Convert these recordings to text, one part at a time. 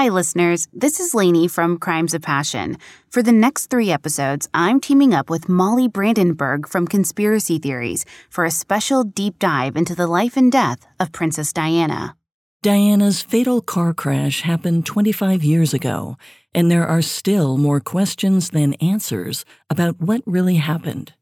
Hi, listeners. This is Lainey from Crimes of Passion. For the next three episodes, I'm teaming up with Molly Brandenburg from Conspiracy Theories for a special deep dive into the life and death of Princess Diana. Diana's fatal car crash happened 25 years ago, and there are still more questions than answers about what really happened.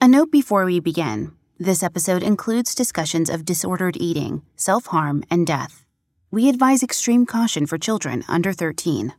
A note before we begin this episode includes discussions of disordered eating, self harm, and death. We advise extreme caution for children under 13.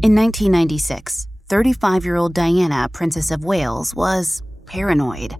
In 1996, 35 year old Diana, Princess of Wales, was paranoid.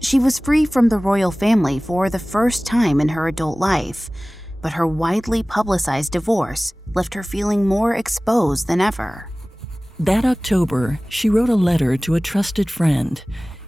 She was free from the royal family for the first time in her adult life, but her widely publicized divorce left her feeling more exposed than ever. That October, she wrote a letter to a trusted friend.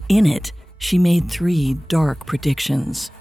In it, she made three dark predictions.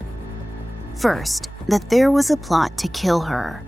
First, that there was a plot to kill her.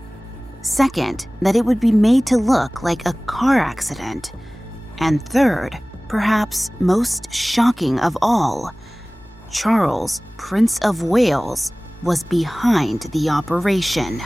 Second, that it would be made to look like a car accident. And third, perhaps most shocking of all, Charles, Prince of Wales, was behind the operation.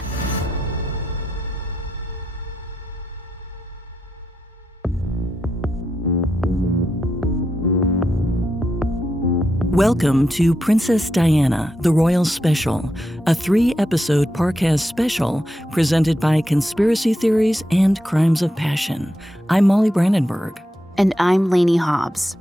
Welcome to Princess Diana, the Royal Special, a three episode Parcast special presented by Conspiracy Theories and Crimes of Passion. I'm Molly Brandenburg. And I'm Lainey Hobbs.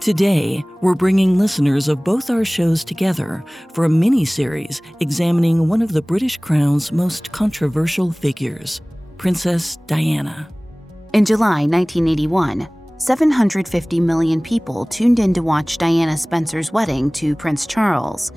Today, we're bringing listeners of both our shows together for a mini series examining one of the British Crown's most controversial figures, Princess Diana. In July 1981, 750 million people tuned in to watch Diana Spencer's wedding to Prince Charles.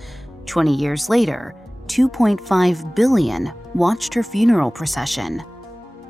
20 years later, 2.5 billion watched her funeral procession.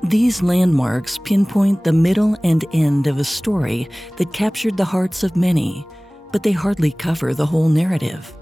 These landmarks pinpoint the middle and end of a story that captured the hearts of many, but they hardly cover the whole narrative.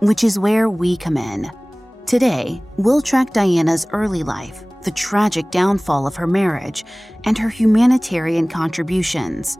Which is where we come in. Today, we'll track Diana's early life the tragic downfall of her marriage, and her humanitarian contributions.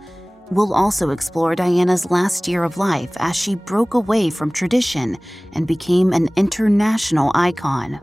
We'll also explore Diana's last year of life as she broke away from tradition and became an international icon.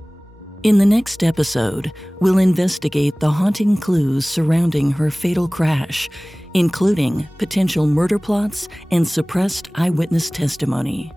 In the next episode, we'll investigate the haunting clues surrounding her fatal crash, including potential murder plots and suppressed eyewitness testimony.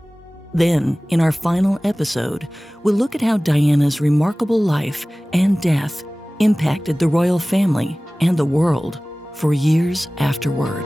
Then, in our final episode, we'll look at how Diana's remarkable life and death impacted the royal family and the world for years afterward.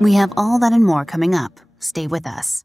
We have all that and more coming up. Stay with us.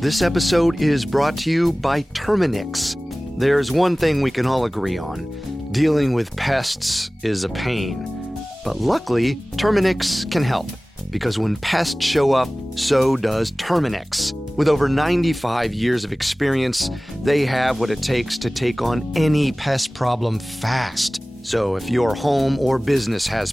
This episode is brought to you by Terminix. There's one thing we can all agree on dealing with pests is a pain. But luckily, Terminix can help because when pests show up, so does Terminix. With over 95 years of experience, they have what it takes to take on any pest problem fast. So if your home or business has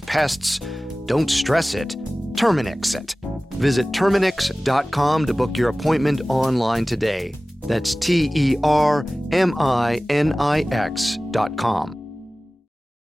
pests, don't stress it. Terminix it. Visit Terminix.com to book your appointment online today. That's T E R M I N I X.com.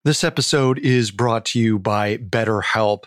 This episode is brought to you by BetterHelp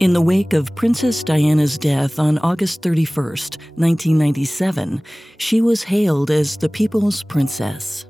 In the wake of Princess Diana's death on August 31, 1997, she was hailed as the People's Princess.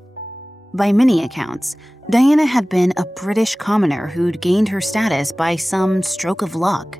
By many accounts, Diana had been a British commoner who'd gained her status by some stroke of luck.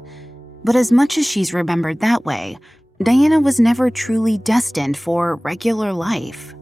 But as much as she's remembered that way, Diana was never truly destined for regular life.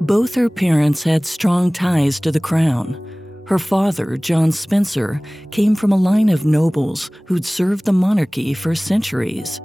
Both her parents had strong ties to the crown. Her father, John Spencer, came from a line of nobles who'd served the monarchy for centuries.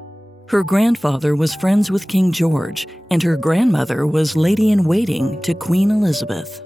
Her grandfather was friends with King George, and her grandmother was lady in waiting to Queen Elizabeth.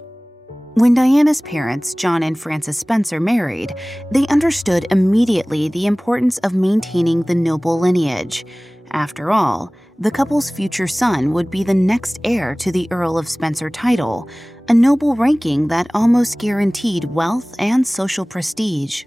When Diana's parents, John and Frances Spencer, married, they understood immediately the importance of maintaining the noble lineage. After all, the couple's future son would be the next heir to the Earl of Spencer title, a noble ranking that almost guaranteed wealth and social prestige.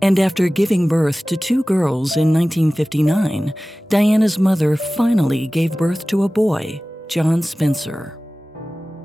And after giving birth to two girls in 1959, Diana's mother finally gave birth to a boy, John Spencer.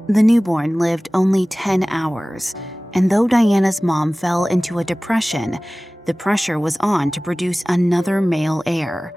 The newborn lived only 10 hours, and though Diana's mom fell into a depression, the pressure was on to produce another male heir.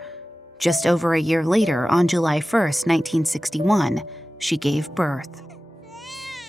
Just over a year later, on July 1, 1961, she gave birth.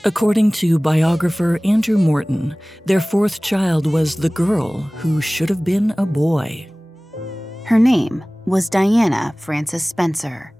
According to biographer Andrew Morton, their fourth child was the girl who should have been a boy. Her name was Diana Frances Spencer.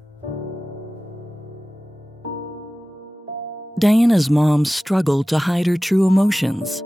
Diana's mom struggled to hide her true emotions.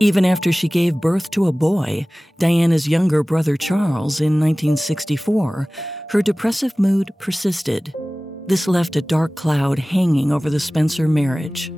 Even after she gave birth to a boy, Diana's younger brother Charles, in 1964, her depressive mood persisted. This left a dark cloud hanging over the Spencer marriage.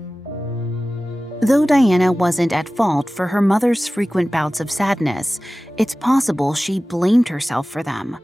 Though Diana wasn't at fault for her mother's frequent bouts of sadness, it's possible she blamed herself for them.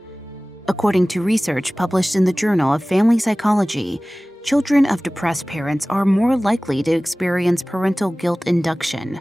According to research published in the Journal of Family Psychology, children of depressed parents are more likely to experience parental guilt induction.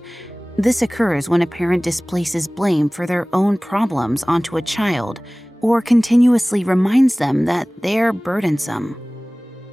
This occurs when a parent displaces blame for their own problems onto a child or continuously reminds them that they're burdensome.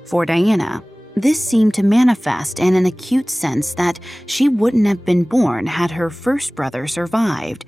For Diana, this seemed to manifest in an acute sense that she wouldn't have been born had her first brother survived,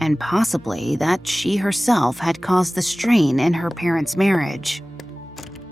and possibly that she herself had caused the strain in her parents' marriage.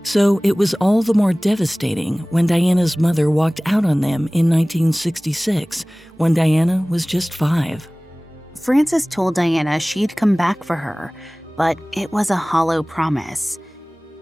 So it was all the more devastating when Diana's mother walked out on them in 1966, when Diana was just five. Frances told Diana she'd come back for her, but it was a hollow promise.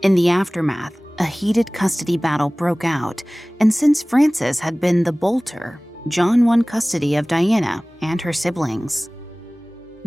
In the aftermath, a heated custody battle broke out, and since Frances had been the bolter, John won custody of Diana and her siblings.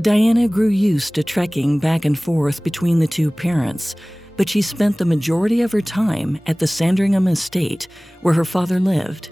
Diana grew used to trekking back and forth between the two parents, but she spent the majority of her time at the Sandringham estate where her father lived.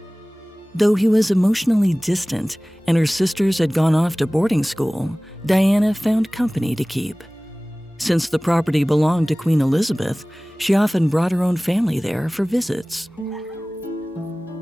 Though he was emotionally distant and her sisters had gone off to boarding school, Diana found company to keep. Since the property belonged to Queen Elizabeth, she often brought her own family there for visits.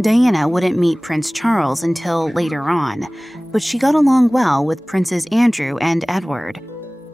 Diana wouldn't meet Prince Charles until later on, but she got along well with Princes Andrew and Edward.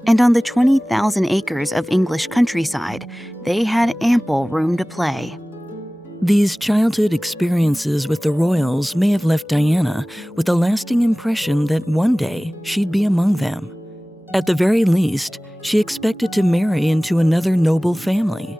And on the 20,000 acres of English countryside, they had ample room to play. These childhood experiences with the royals may have left Diana with a lasting impression that one day she'd be among them. At the very least, she expected to marry into another noble family.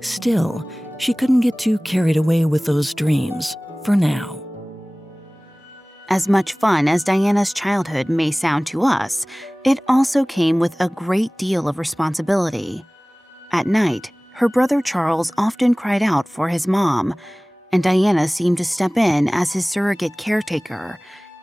Still, she couldn't get too carried away with those dreams, for now. As much fun as Diana's childhood may sound to us, it also came with a great deal of responsibility. At night, her brother Charles often cried out for his mom, and Diana seemed to step in as his surrogate caretaker,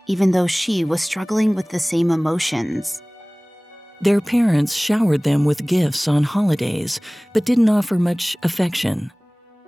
even though she was struggling with the same emotions. Their parents showered them with gifts on holidays, but didn't offer much affection.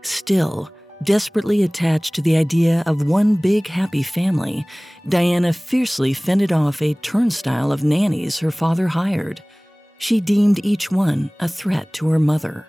Still, desperately attached to the idea of one big happy family, Diana fiercely fended off a turnstile of nannies her father hired. She deemed each one a threat to her mother.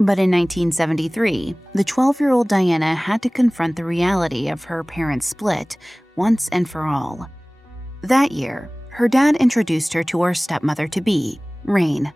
But in 1973, the 12 year old Diana had to confront the reality of her parents' split once and for all. That year, her dad introduced her to her stepmother to be, Raine.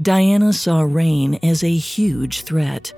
Diana saw Raine as a huge threat.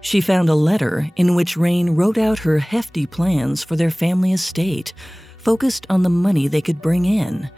She found a letter in which Raine wrote out her hefty plans for their family estate, focused on the money they could bring in.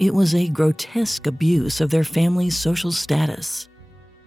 It was a grotesque abuse of their family's social status.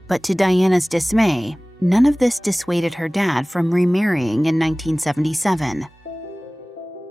But to Diana's dismay, none of this dissuaded her dad from remarrying in 1977.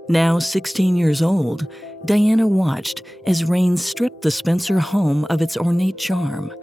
Now 16 years old, Diana watched as Raine stripped the Spencer home of its ornate charm.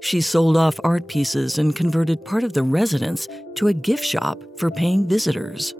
She sold off art pieces and converted part of the residence to a gift shop for paying visitors.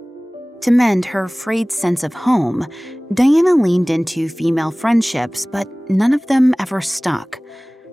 To mend her frayed sense of home, Diana leaned into female friendships, but none of them ever stuck.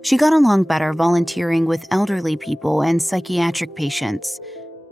She got along better volunteering with elderly people and psychiatric patients.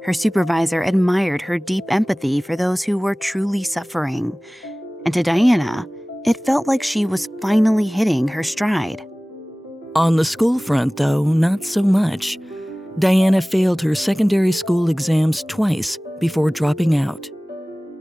Her supervisor admired her deep empathy for those who were truly suffering. And to Diana, it felt like she was finally hitting her stride. On the school front, though, not so much. Diana failed her secondary school exams twice before dropping out.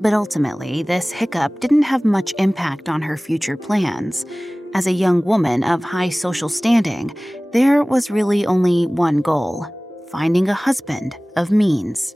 But ultimately, this hiccup didn't have much impact on her future plans. As a young woman of high social standing, there was really only one goal finding a husband of means.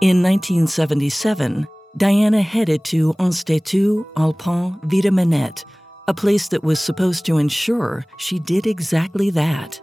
In 1977, Diana headed to Institut Alpin Videmanette, a place that was supposed to ensure she did exactly that.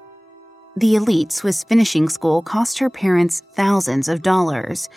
The elite Swiss finishing school cost her parents thousands of dollars.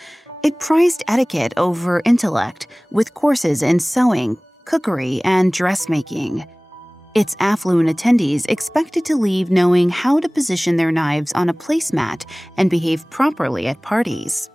It prized etiquette over intellect, with courses in sewing, cookery, and dressmaking. Its affluent attendees expected to leave knowing how to position their knives on a placemat and behave properly at parties.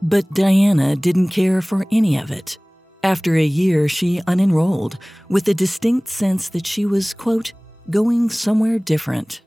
But Diana didn't care for any of it. After a year, she unenrolled with a distinct sense that she was, quote, going somewhere different.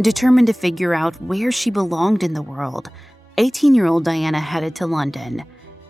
Determined to figure out where she belonged in the world, 18 year old Diana headed to London.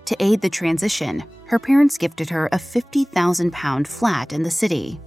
To aid the transition, her parents gifted her a 50,000 pound flat in the city.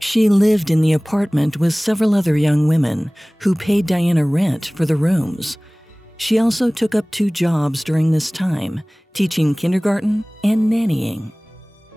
She lived in the apartment with several other young women who paid Diana rent for the rooms. She also took up two jobs during this time, teaching kindergarten and nannying.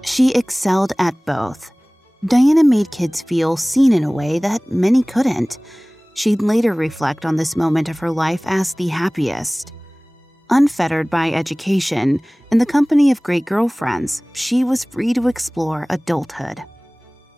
She excelled at both. Diana made kids feel seen in a way that many couldn't. She'd later reflect on this moment of her life as the happiest. Unfettered by education, in the company of great girlfriends, she was free to explore adulthood.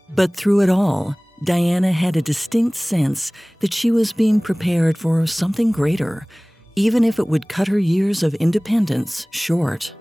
But through it all, Diana had a distinct sense that she was being prepared for something greater, even if it would cut her years of independence short.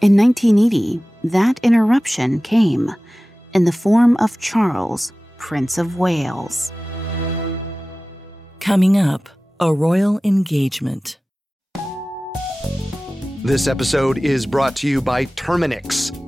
In 1980, that interruption came in the form of Charles, Prince of Wales. Coming up, a royal engagement. This episode is brought to you by Terminix.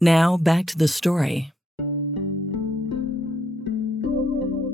Now back to the story.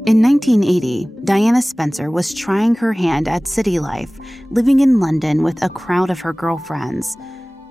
In 1980, Diana Spencer was trying her hand at city life, living in London with a crowd of her girlfriends.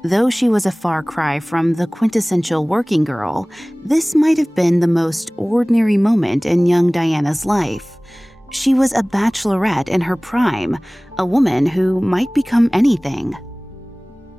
Though she was a far cry from the quintessential working girl, this might have been the most ordinary moment in young Diana's life. She was a bachelorette in her prime, a woman who might become anything.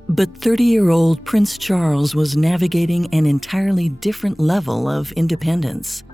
But 30 year old Prince Charles was navigating an entirely different level of independence.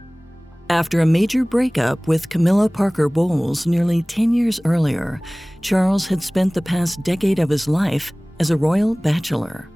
After a major breakup with Camilla Parker Bowles nearly 10 years earlier, Charles had spent the past decade of his life as a royal bachelor.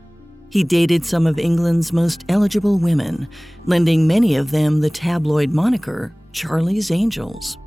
He dated some of England's most eligible women, lending many of them the tabloid moniker Charlie's Angels.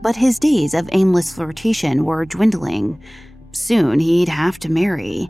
But his days of aimless flirtation were dwindling. Soon he'd have to marry.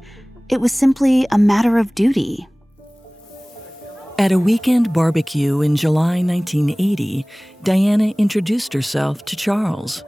It was simply a matter of duty. At a weekend barbecue in July 1980, Diana introduced herself to Charles.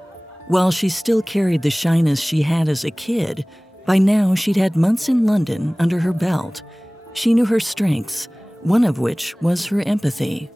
While she still carried the shyness she had as a kid, by now she'd had months in London under her belt. She knew her strengths, one of which was her empathy.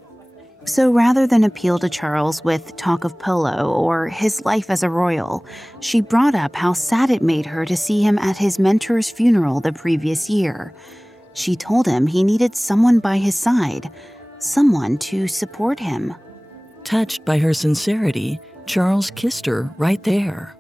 So rather than appeal to Charles with talk of polo or his life as a royal, she brought up how sad it made her to see him at his mentor's funeral the previous year. She told him he needed someone by his side, someone to support him. Touched by her sincerity, Charles kissed her right there.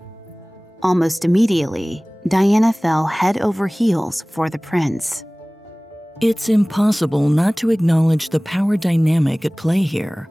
Almost immediately, Diana fell head over heels for the prince. It's impossible not to acknowledge the power dynamic at play here.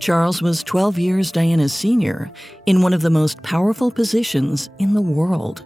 Charles was 12 years Diana's senior in one of the most powerful positions in the world.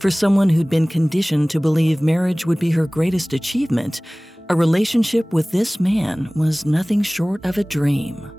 For someone who'd been conditioned to believe marriage would be her greatest achievement, a relationship with this man was nothing short of a dream.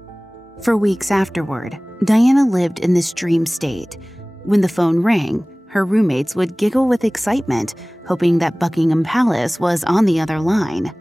For weeks afterward, Diana lived in this dream state. When the phone rang, her roommates would giggle with excitement, hoping that Buckingham Palace was on the other line.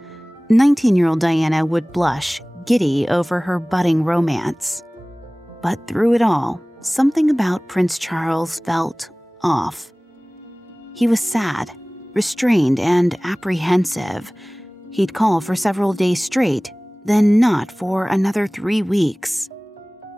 19 year old Diana would blush, giddy over her budding romance. But through it all, something about Prince Charles felt off. He was sad, restrained, and apprehensive. He'd call for several days straight, then not for another three weeks.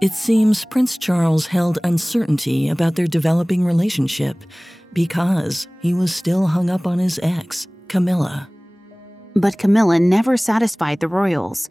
It seems Prince Charles held uncertainty about their developing relationship because he was still hung up on his ex, Camilla. But Camilla never satisfied the royals.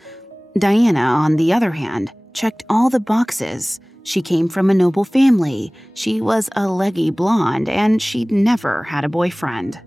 Diana, on the other hand, checked all the boxes. She came from a noble family, she was a leggy blonde, and she'd never had a boyfriend.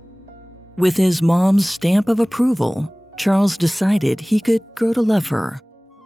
With his mom's stamp of approval, Charles decided he could grow to love her.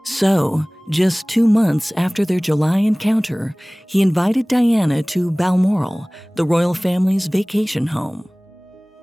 So, just two months after their July encounter, he invited Diana to Balmoral, the royal family's vacation home.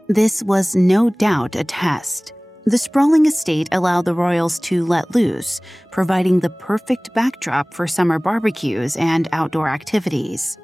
This was no doubt a test. The sprawling estate allowed the royals to let loose, providing the perfect backdrop for summer barbecues and outdoor activities.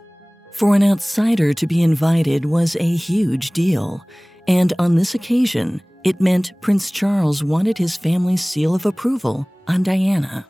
For an outsider to be invited was a huge deal, and on this occasion, it meant Prince Charles wanted his family's seal of approval on Diana.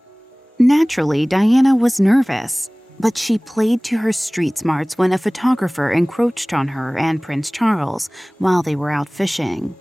Naturally, Diana was nervous, but she played to her street smarts when a photographer encroached on her and Prince Charles while they were out fishing.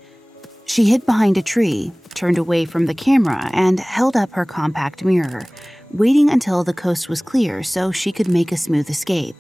She hid behind a tree, turned away from the camera, and held up her compact mirror, waiting until the coast was clear so she could make a smooth escape.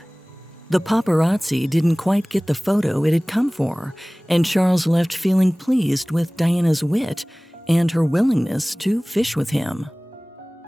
The paparazzi didn't quite get the photo it had come for, and Charles left feeling pleased with Diana's wit and her willingness to fish with him.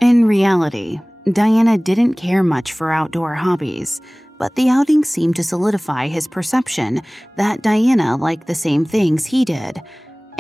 In reality, Diana didn't care much for outdoor hobbies, but the outing seemed to solidify his perception that Diana liked the same things he did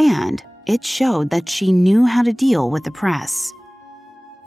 and it showed that she knew how to deal with the press.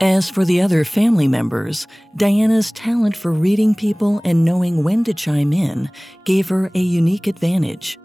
As for the other family members, Diana's talent for reading people and knowing when to chime in gave her a unique advantage.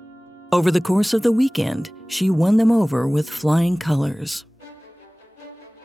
Over the course of the weekend, she won them over with flying colors.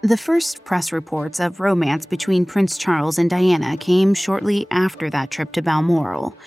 The first press reports of romance between Prince Charles and Diana came shortly after that trip to Balmoral.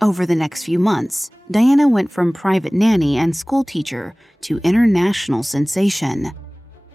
Over the next few months, Diana went from private nanny and schoolteacher to international sensation.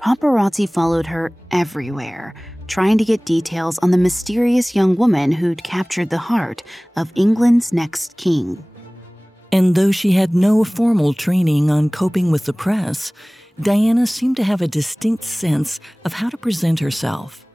Paparazzi followed her everywhere, trying to get details on the mysterious young woman who'd captured the heart of England's next king. And though she had no formal training on coping with the press, Diana seemed to have a distinct sense of how to present herself.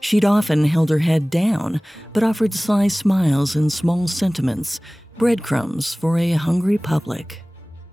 She'd often held her head down, but offered sly smiles and small sentiments, breadcrumbs for a hungry public.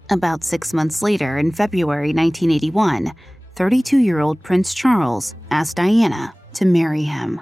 About six months later, in February 1981, 32 year old Prince Charles asked Diana to marry him.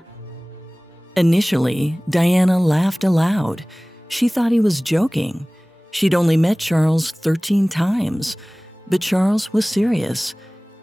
Initially, Diana laughed aloud. She thought he was joking. She'd only met Charles 13 times, but Charles was serious.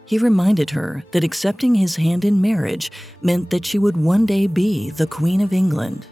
He reminded her that accepting his hand in marriage meant that she would one day be the Queen of England.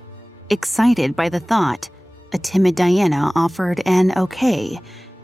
Excited by the thought, a timid Diana offered an okay,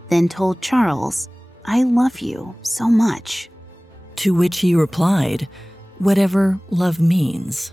then told Charles, I love you so much. To which he replied, Whatever love means.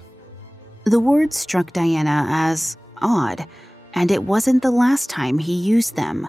The words struck Diana as odd, and it wasn't the last time he used them.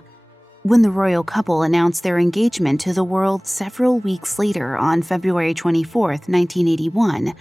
When the royal couple announced their engagement to the world several weeks later on February 24, 1981,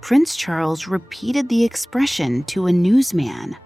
Prince Charles repeated the expression to a newsman.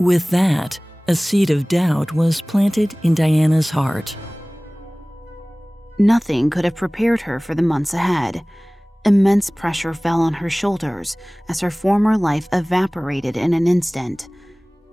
With that, a seed of doubt was planted in Diana's heart. Nothing could have prepared her for the months ahead. Immense pressure fell on her shoulders as her former life evaporated in an instant.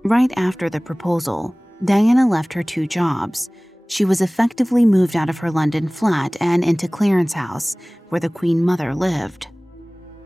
Right after the proposal, Diana left her two jobs. She was effectively moved out of her London flat and into Clarence House, where the Queen Mother lived.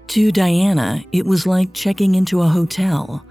To Diana, it was like checking into a hotel.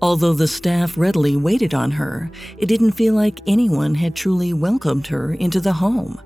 Although the staff readily waited on her, it didn't feel like anyone had truly welcomed her into the home.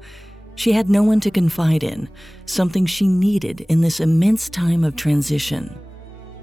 She had no one to confide in, something she needed in this immense time of transition.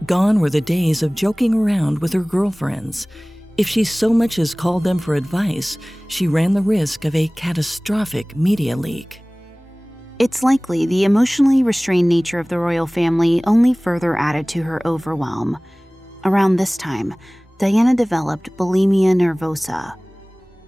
Gone were the days of joking around with her girlfriends. If she so much as called them for advice, she ran the risk of a catastrophic media leak. It's likely the emotionally restrained nature of the royal family only further added to her overwhelm. Around this time, Diana developed bulimia nervosa.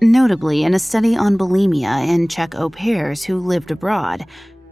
Notably, in a study on bulimia in Czech au pairs who lived abroad,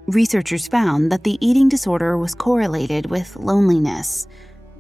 researchers found that the eating disorder was correlated with loneliness.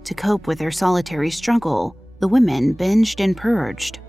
To cope with their solitary struggle, the women binged and purged.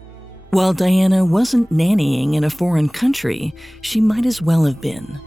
While Diana wasn't nannying in a foreign country, she might as well have been.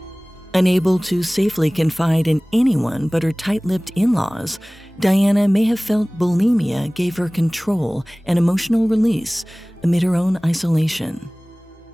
Unable to safely confide in anyone but her tight lipped in laws, Diana may have felt bulimia gave her control and emotional release amid her own isolation.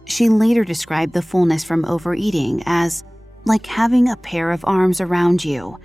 She later described the fullness from overeating as like having a pair of arms around you,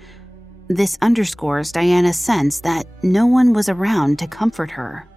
this underscores Diana's sense that no one was around to comfort her.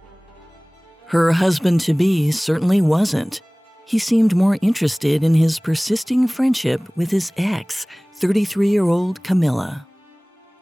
Her husband to be certainly wasn't. He seemed more interested in his persisting friendship with his ex, 33 year old Camilla.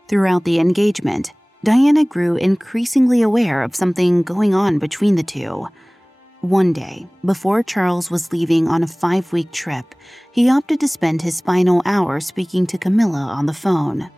Throughout the engagement, Diana grew increasingly aware of something going on between the two. One day, before Charles was leaving on a five week trip, he opted to spend his final hour speaking to Camilla on the phone.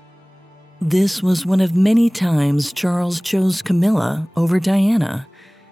This was one of many times Charles chose Camilla over Diana.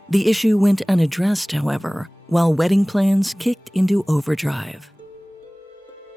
The issue went unaddressed, however, while wedding plans kicked into overdrive.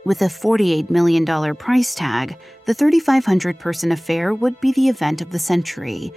With a $48 million price tag, the 3,500 person affair would be the event of the century,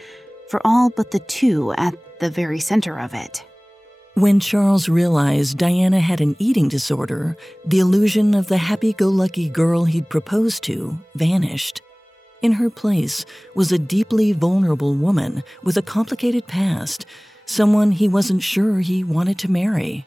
for all but the two at the very center of it. When Charles realized Diana had an eating disorder, the illusion of the happy go lucky girl he'd proposed to vanished. In her place was a deeply vulnerable woman with a complicated past, someone he wasn't sure he wanted to marry.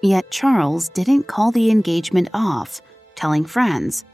Yet Charles didn't call the engagement off, telling friends,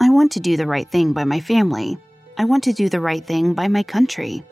I want to do the right thing by my family. I want to do the right thing by my country.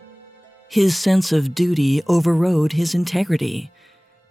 His sense of duty overrode his integrity.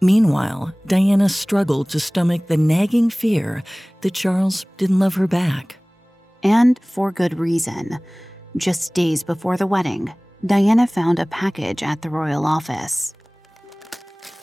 Meanwhile, Diana struggled to stomach the nagging fear that Charles didn't love her back and for good reason. Just days before the wedding, Diana found a package at the royal office.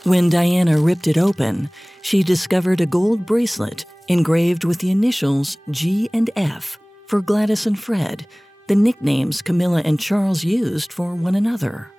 When Diana ripped it open, she discovered a gold bracelet engraved with the initials G and F for Gladys and Fred, the nicknames Camilla and Charles used for one another.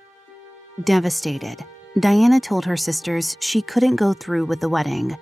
Devastated, Diana told her sisters she couldn't go through with the wedding,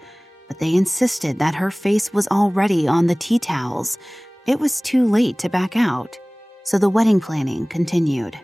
but they insisted that her face was already on the tea towels it was too late to back out, so the wedding planning continued.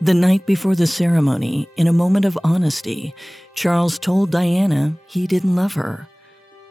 The night before the ceremony, in a moment of honesty, Charles told Diana he didn't love her.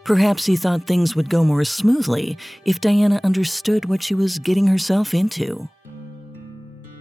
Perhaps he thought things would go more smoothly if Diana understood what she was getting herself into.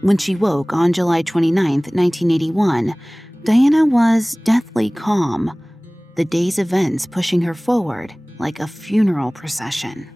When she woke on July 29, 1981, Diana was deathly calm. the day's events pushing her forward like a funeral procession.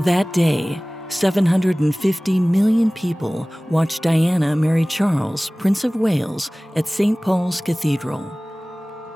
That day, 750 million people watched Diana marry Charles, Prince of Wales, at St. Paul's Cathedral.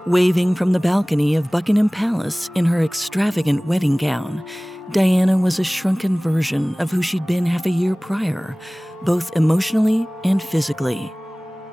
Waving from the balcony of Buckingham Palace in her extravagant wedding gown, Diana was a shrunken version of who she'd been half a year prior, both emotionally and physically.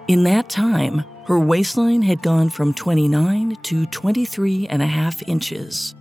In that time, her waistline had gone from 29 to 23 and a half inches.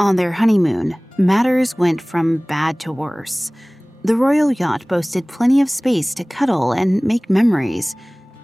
On their honeymoon, matters went from bad to worse. The royal yacht boasted plenty of space to cuddle and make memories,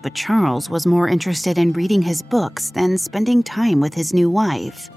but Charles was more interested in reading his books than spending time with his new wife.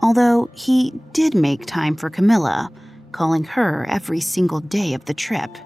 Although he did make time for Camilla, calling her every single day of the trip.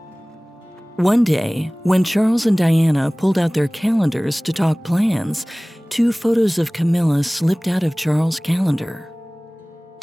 One day, when Charles and Diana pulled out their calendars to talk plans, two photos of Camilla slipped out of Charles' calendar.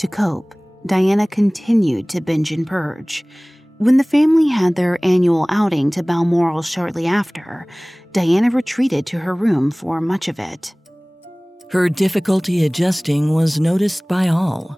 To cope, Diana continued to binge and purge. When the family had their annual outing to Balmoral shortly after, Diana retreated to her room for much of it. Her difficulty adjusting was noticed by all.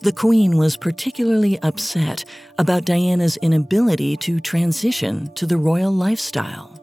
The Queen was particularly upset about Diana's inability to transition to the royal lifestyle.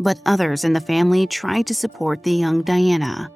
But others in the family tried to support the young Diana.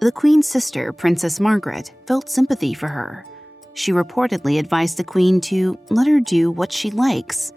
The Queen's sister, Princess Margaret, felt sympathy for her. She reportedly advised the Queen to let her do what she likes.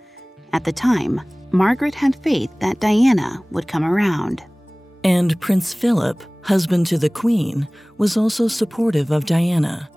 At the time, Margaret had faith that Diana would come around. And Prince Philip, husband to the Queen, was also supportive of Diana.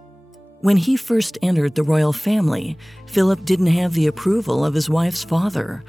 When he first entered the royal family, Philip didn't have the approval of his wife's father,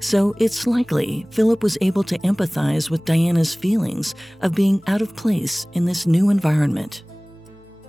so it's likely Philip was able to empathize with Diana's feelings of being out of place in this new environment.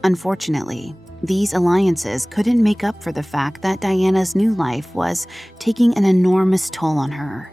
Unfortunately, these alliances couldn't make up for the fact that Diana's new life was taking an enormous toll on her.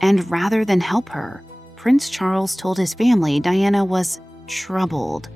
And rather than help her, Prince Charles told his family Diana was troubled.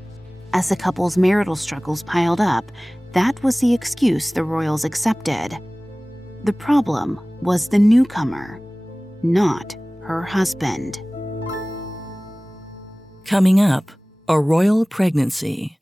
As the couple's marital struggles piled up, that was the excuse the royals accepted. The problem was the newcomer, not her husband. Coming up, a royal pregnancy.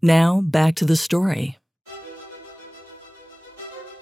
Now, back to the story.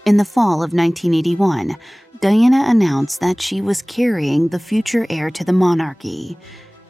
In the fall of 1981, Diana announced that she was carrying the future heir to the monarchy,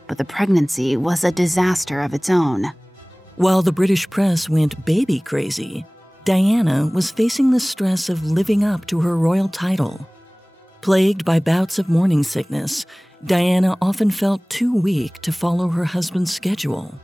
but the pregnancy was a disaster of its own. While the British press went baby crazy, Diana was facing the stress of living up to her royal title. Plagued by bouts of morning sickness, Diana often felt too weak to follow her husband's schedule.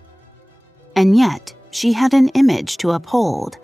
And yet, she had an image to uphold.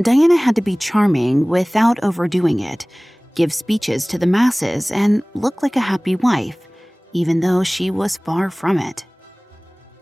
Diana had to be charming without overdoing it, give speeches to the masses, and look like a happy wife, even though she was far from it.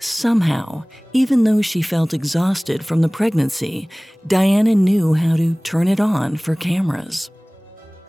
Somehow, even though she felt exhausted from the pregnancy, Diana knew how to turn it on for cameras.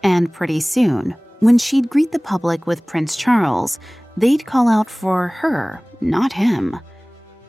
And pretty soon, when she'd greet the public with Prince Charles, they'd call out for her, not him.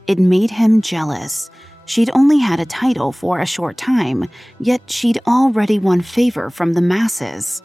It made him jealous. She'd only had a title for a short time, yet she'd already won favor from the masses.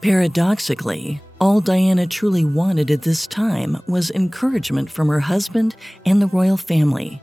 Paradoxically, all Diana truly wanted at this time was encouragement from her husband and the royal family.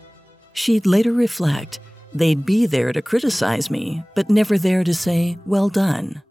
She'd later reflect, they'd be there to criticize me, but never there to say, well done.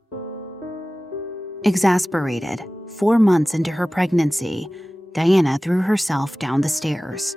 Exasperated, four months into her pregnancy, Diana threw herself down the stairs.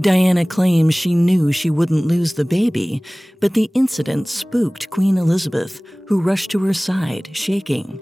Diana claims she knew she wouldn't lose the baby, but the incident spooked Queen Elizabeth, who rushed to her side, shaking.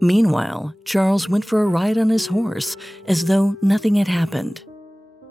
Meanwhile, Charles went for a ride on his horse as though nothing had happened.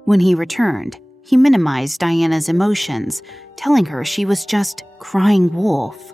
When he returned, he minimized Diana's emotions, telling her she was just crying wolf.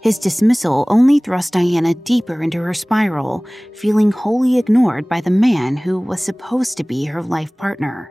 His dismissal only thrust Diana deeper into her spiral, feeling wholly ignored by the man who was supposed to be her life partner.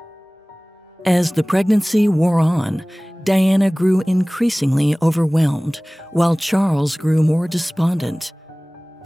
As the pregnancy wore on, Diana grew increasingly overwhelmed, while Charles grew more despondent.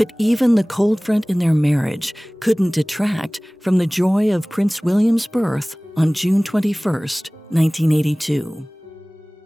But even the cold front in their marriage couldn't detract from the joy of Prince William's birth on June 21, 1982.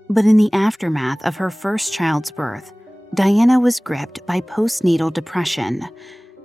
But in the aftermath of her first child's birth, Diana was gripped by postnatal depression.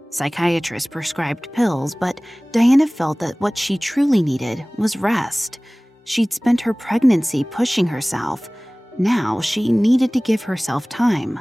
Psychiatrists prescribed pills, but Diana felt that what she truly needed was rest. She'd spent her pregnancy pushing herself. Now she needed to give herself time.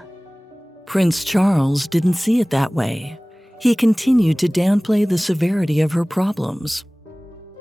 Prince Charles didn't see it that way. He continued to downplay the severity of her problems.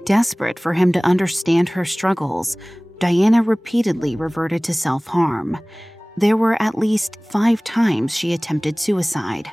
Desperate for him to understand her struggles, Diana repeatedly reverted to self harm. There were at least five times she attempted suicide.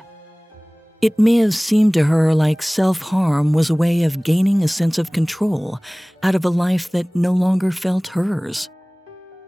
It may have seemed to her like self harm was a way of gaining a sense of control out of a life that no longer felt hers.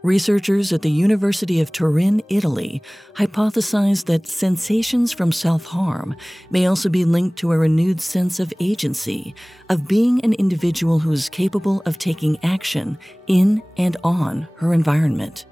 Researchers at the University of Turin, Italy, hypothesized that sensations from self harm may also be linked to a renewed sense of agency, of being an individual who is capable of taking action in and on her environment.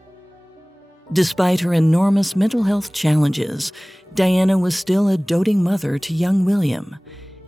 Despite her enormous mental health challenges, Diana was still a doting mother to young William.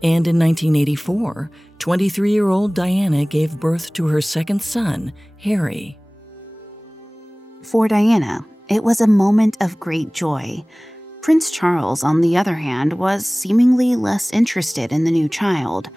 And in 1984, 23 year old Diana gave birth to her second son, Harry. For Diana, it was a moment of great joy. Prince Charles, on the other hand, was seemingly less interested in the new child.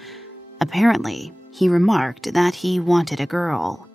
Apparently, he remarked that he wanted a girl.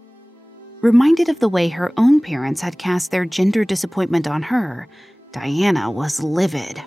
Reminded of the way her own parents had cast their gender disappointment on her, Diana was livid.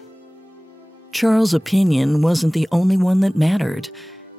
Charles' opinion wasn't the only one that mattered.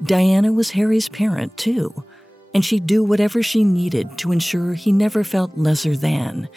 Diana was Harry's parent, too and she'd do whatever she needed to ensure he never felt lesser than,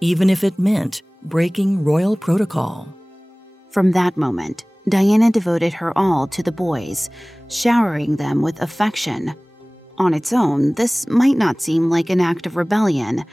even if it meant breaking royal protocol. From that moment, Diana devoted her all to the boys, showering them with affection. On its own, this might not seem like an act of rebellion,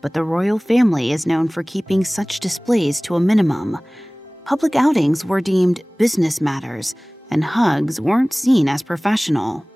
but the royal family is known for keeping such displays to a minimum. Public outings were deemed business matters, and hugs weren't seen as professional.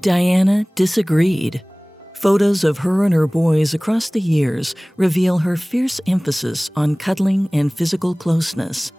Diana disagreed. Photos of her and her boys across the years reveal her fierce emphasis on cuddling and physical closeness.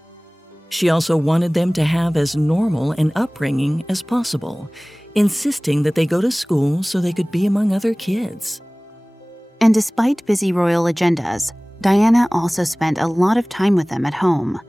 She also wanted them to have as normal an upbringing as possible, insisting that they go to school so they could be among other kids. And despite busy royal agendas, Diana also spent a lot of time with them at home.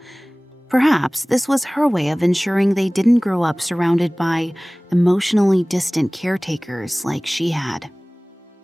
Perhaps this was her way of ensuring they didn't grow up surrounded by emotionally distant caretakers like she had.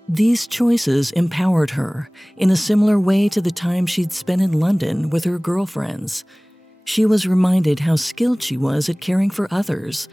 These choices empowered her in a similar way to the time she'd spent in London with her girlfriends. She was reminded how skilled she was at caring for others.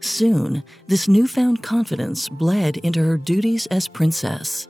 Soon, this newfound confidence bled into her duties as princess.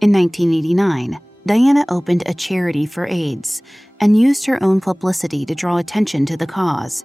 In 1989, Diana opened a charity for AIDS and used her own publicity to draw attention to the cause.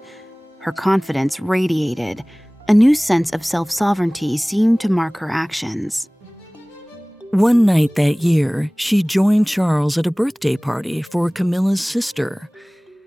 Her confidence radiated. A new sense of self sovereignty seemed to mark her actions. One night that year, she joined Charles at a birthday party for Camilla's sister.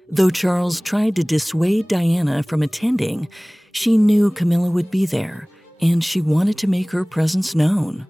Though Charles tried to dissuade Diana from attending, she knew Camilla would be there, and she wanted to make her presence known.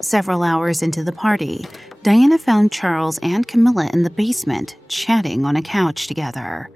Several hours into the party, Diana found Charles and Camilla in the basement, chatting on a couch together.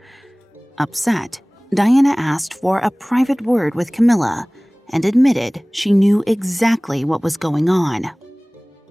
Upset, Diana asked for a private word with Camilla and admitted she knew exactly what was going on.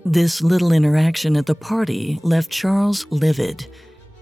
This little interaction at the party left Charles livid.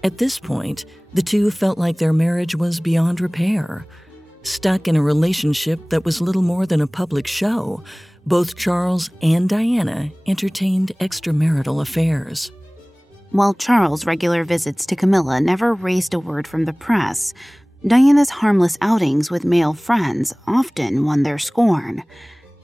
At this point, the two felt like their marriage was beyond repair. Stuck in a relationship that was little more than a public show, both Charles and Diana entertained extramarital affairs. While Charles' regular visits to Camilla never raised a word from the press, Diana's harmless outings with male friends often won their scorn.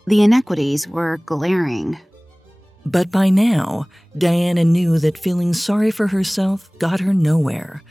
The inequities were glaring. But by now, Diana knew that feeling sorry for herself got her nowhere.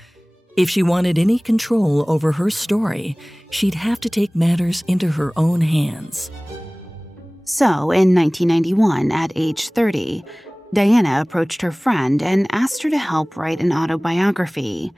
If she wanted any control over her story, she'd have to take matters into her own hands. So, in 1991, at age 30, Diana approached her friend and asked her to help write an autobiography.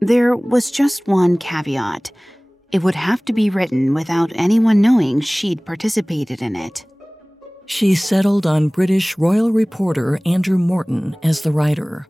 There was just one caveat it would have to be written without anyone knowing she'd participated in it. She settled on British royal reporter Andrew Morton as the writer.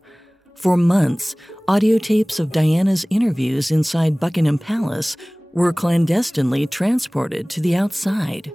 For months, audio tapes of Diana's interviews inside Buckingham Palace were clandestinely transported to the outside.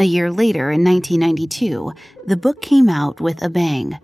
A year later, in 1992, the book came out with a bang.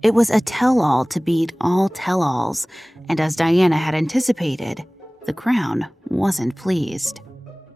It was a tell all to beat all tell alls, and as Diana had anticipated, the Crown wasn't pleased.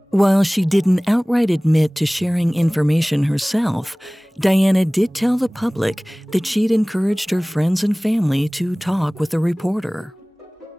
While she didn't outright admit to sharing information herself, Diana did tell the public that she'd encouraged her friends and family to talk with a reporter.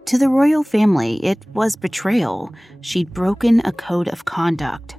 To the royal family, it was betrayal. She'd broken a code of conduct.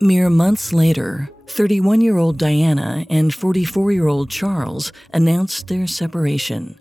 Mere months later, 31 year old Diana and 44 year old Charles announced their separation.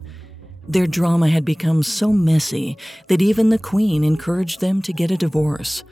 Their drama had become so messy that even the Queen encouraged them to get a divorce.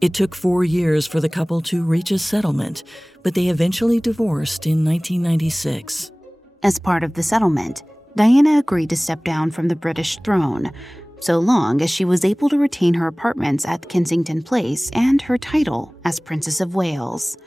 It took four years for the couple to reach a settlement, but they eventually divorced in 1996. As part of the settlement, Diana agreed to step down from the British throne, so long as she was able to retain her apartments at Kensington Palace and her title as Princess of Wales.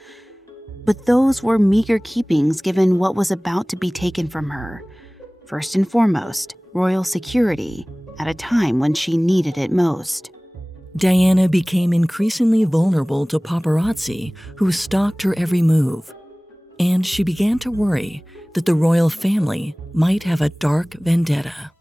But those were meager keepings given what was about to be taken from her. First and foremost, royal security, at a time when she needed it most. Diana became increasingly vulnerable to paparazzi who stalked her every move. And she began to worry that the royal family might have a dark vendetta.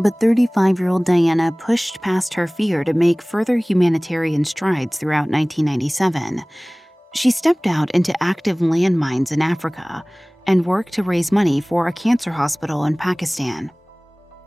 But 35 year old Diana pushed past her fear to make further humanitarian strides throughout 1997. She stepped out into active landmines in Africa and worked to raise money for a cancer hospital in Pakistan.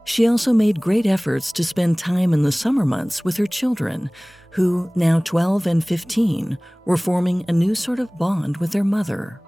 She also made great efforts to spend time in the summer months with her children, who, now 12 and 15, were forming a new sort of bond with their mother.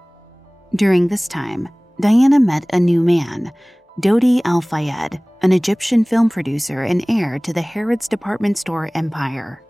During this time, Diana met a new man, Dodi Al Fayed, an Egyptian film producer and heir to the Harrods department store empire.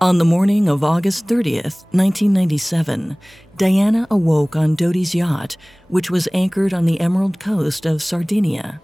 On the morning of August 30th, 1997, Diana awoke on Dodi's yacht, which was anchored on the emerald coast of Sardinia.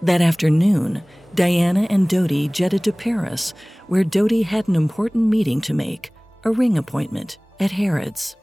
That afternoon, Diana and Dodi jetted to Paris, where Dodi had an important meeting to make a ring appointment at Harrods.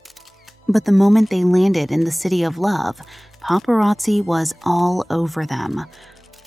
But the moment they landed in the city of love, paparazzi was all over them.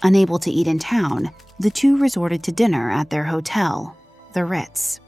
Unable to eat in town, the two resorted to dinner at their hotel, the Ritz.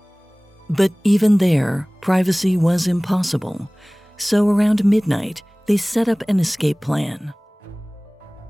But even there, privacy was impossible. So around midnight, they set up an escape plan.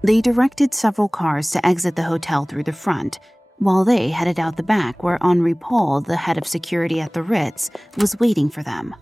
They directed several cars to exit the hotel through the front, while they headed out the back where Henri Paul, the head of security at the Ritz, was waiting for them.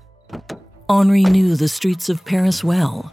Henri knew the streets of Paris well.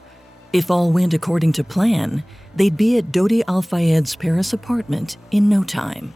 If all went according to plan, they'd be at Dodi Al Fayed's Paris apartment in no time.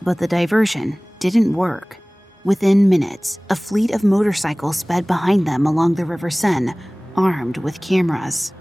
But the diversion didn't work. Within minutes, a fleet of motorcycles sped behind them along the River Seine, armed with cameras.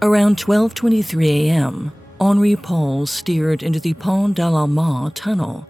Around 12:23 a.m., Henri Paul steered into the Pont de l'Alma tunnel.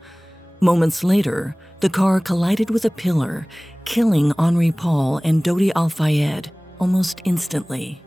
Moments later, the car collided with a pillar, killing Henri Paul and Dodi Al Fayed almost instantly.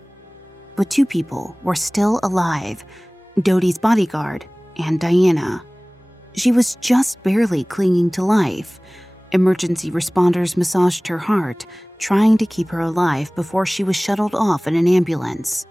But two people were still alive Dodi's bodyguard and Diana. She was just barely clinging to life. Emergency responders massaged her heart, trying to keep her alive before she was shuttled off in an ambulance.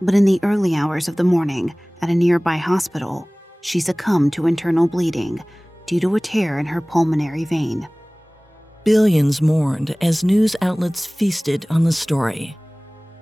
But in the early hours of the morning, at a nearby hospital, she succumbed to internal bleeding due to a tear in her pulmonary vein. Billions mourned as news outlets feasted on the story.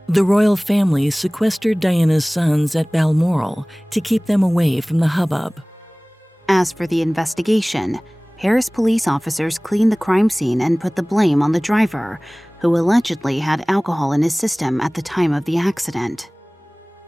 The royal family sequestered Diana's sons at Balmoral to keep them away from the hubbub. As for the investigation, Paris police officers cleaned the crime scene and put the blame on the driver, who allegedly had alcohol in his system at the time of the accident.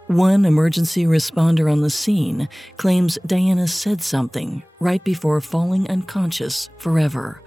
One emergency responder on the scene claims Diana said something right before falling unconscious forever.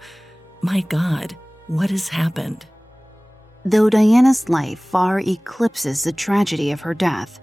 My God, what has happened? Though Diana's life far eclipses the tragedy of her death,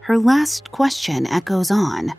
her last question echoes on,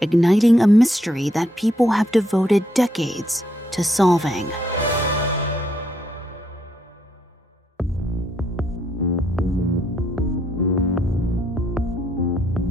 igniting a mystery that people have devoted decades to solving.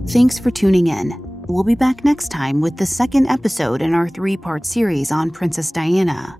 Thanks for tuning in. We'll be back next time with the second episode in our three part series on Princess Diana.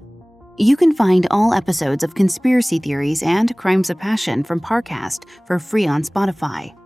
You can find all episodes of Conspiracy Theories and Crimes of Passion from Parcast for free on Spotify.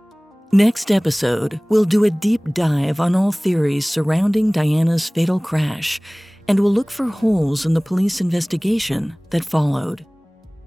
Next episode, we'll do a deep dive on all theories surrounding Diana's fatal crash, and we'll look for holes in the police investigation that followed.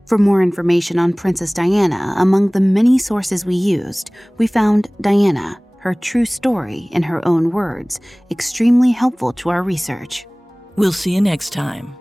For more information on Princess Diana, among the many sources we used, we found Diana, her true story in her own words, extremely helpful to our research. We'll see you next time.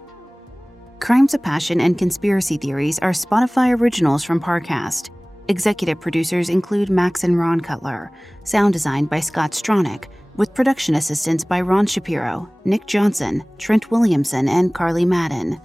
Crimes of Passion and Conspiracy Theories are Spotify originals from Parcast. Executive producers include Max and Ron Cutler. Sound designed by Scott Stronach, with production assistance by Ron Shapiro, Nick Johnson, Trent Williamson, and Carly Madden.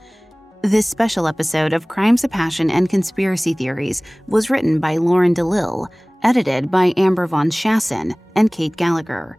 This special episode of Crimes of Passion and Conspiracy Theories was written by Lauren DeLille, edited by Amber Von Schassen and Kate Gallagher,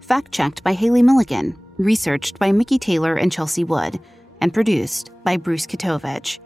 fact checked by Haley Milligan, researched by Mickey Taylor and Chelsea Wood, and produced by Bruce Katovich.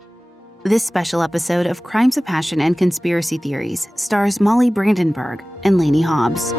This special episode of Crimes of Passion and Conspiracy Theories stars Molly Brandenburg and Lainey Hobbs.